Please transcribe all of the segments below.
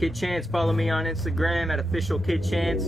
Kid Chance, follow me on Instagram at official Kid Chance.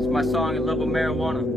It's my song, I Love of Marijuana.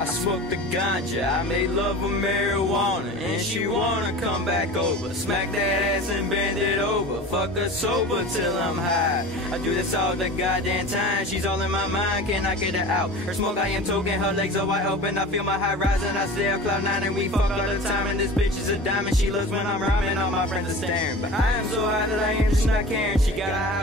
I smoked the ganja, I made love with marijuana, and she wanna come back over. Smack that ass and bend it over. Fuck her sober till I'm high. I do this all the goddamn time. She's all in my mind, can I get her out? Her smoke, I am token, her legs are wide open. I feel my high rising, I stay up cloud nine, and we fuck all the time. And this bitch is a diamond. She loves when I'm rhyming, all my friends are staring. But I am so high that I am just not caring. She got a high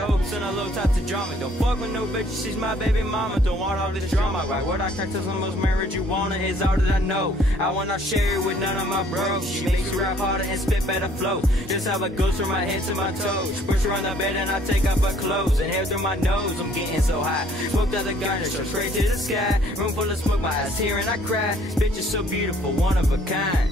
hopes and a low top to drama. Don't fuck with no bitch, she's my baby mama. Don't want all this drama. Right? What I crack till almost married you wanna is all that I know. I wanna share it with none of my bros. She makes me rap harder and spit better flow. Just how it goes from my head to my toes. Push her on the bed and I take off her clothes. And hair through my nose, I'm getting so high. Smoked out the garden, so straight to the sky. Room full of smoke, my eyes here and I cry. Bitch is so beautiful, one of a kind.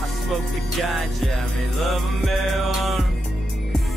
I smoke the ganja, I made love of marijuana.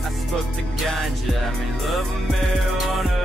I smoke the ganja, I made love of marijuana.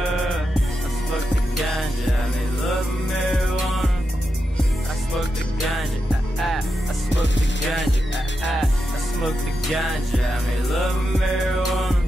Ganja, ah, ah. I smoke the ganja, I made love marijuana.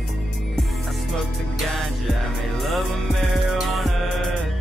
I smoke the ganja, I made love marijuana.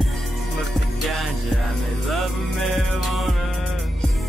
I smoke the ganja, I made love marijuana.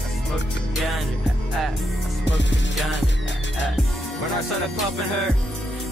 I smoke the ganja, ah, ah. I smoke the ganja, ah, ah. When I started pumping her,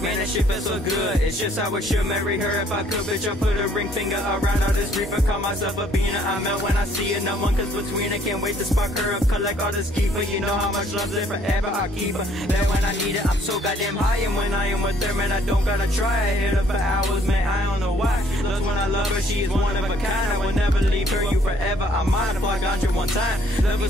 man, that shit felt so good. It's just how I should marry her if I could, bitch. I put a ring finger around all this reefer. Call myself a beaner. I'm when I see it. No one between. I can't wait to spark her up, collect all this keeper. You know how much love live forever. I keep her there when I need it. I'm so goddamn high, and when I am with her, man, I don't gotta try. I hit her for hours, man. I don't know why. Loves when I love her. She is one of a kind. I will never leave her. You forever. I'm mine. If I got you one time, love her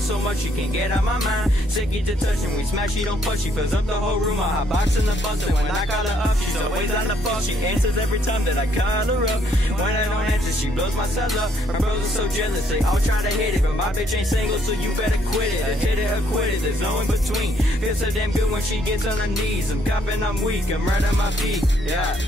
so much she can't get out my mind. Sick you to touch and we smash. She don't fuck. She fills up the whole room. I box in the bus, and when I call her up, she's always on the phone. She answers every time that I call her up. When I don't answer, she blows my cell up. My bros are so jealous, they all try to hit it, but my bitch ain't single, so you better quit it. I hit it or quit it. There's no in between. Feels so damn good when she gets on her knees. I'm copping, I'm weak. I'm right on my feet. Yeah.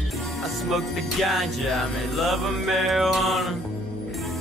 I smoke the ganja, I made love of marijuana.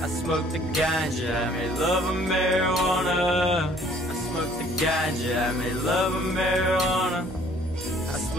I smoke the ganja, I made love of marijuana. I smoke the ganja, I made love of marijuana.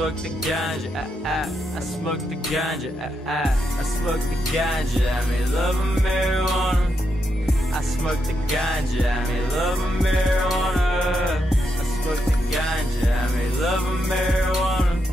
I smoke the ganja, ah, ah. I smoke the ganja, ah, ah. I smoke the ganja, I made love of marijuana. I smoke the ganja, I made love of marijuana. I smoke the ganja, I made love of marijuana.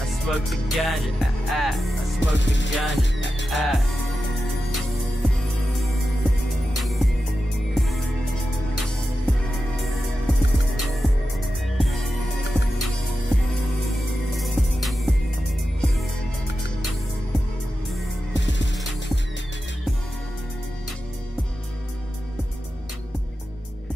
I smoke the ganja, ah, ah. I smoke the ganja, ah.